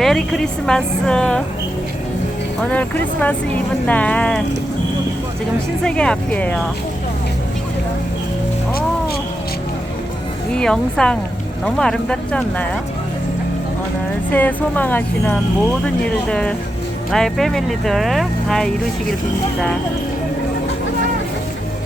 메리 크리스마스. 오늘 크리스마스 이브 날 지금 신세계 앞이에요. 오, 이 영상 너무 아름답지 않나요? 오늘 새해 소망하시는 모든 일들, 나의 패밀리들 다 이루시길 빕니다.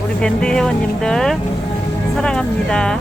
우리 밴드 회원님들 사랑합니다.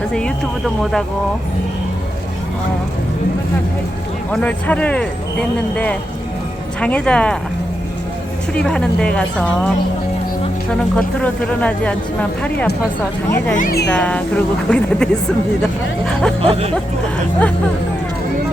요새 유튜브도 못하고 어, 오늘 차를 냈는데 장애자 출입하는 데 가서 저는 겉으로 드러나지 않지만 팔이 아파서 장애자입니다. 그리고 거기다 댔습니다.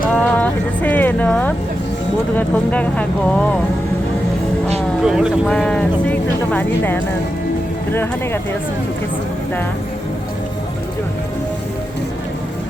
아, 새해에는 모두가 건강하고 어, 정말 수익들도 많이 내는 그런 한 해가 되었으면 좋겠습니다.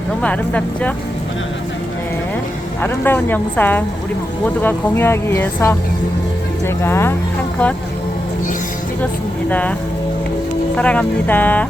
너무 아름답죠? 네. 아름다운 영상 우리 모두가 공유하기 위해서 제가 한 컷 찍었습니다. 사랑합니다.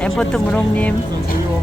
엠포트 문홍님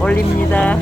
올립니다.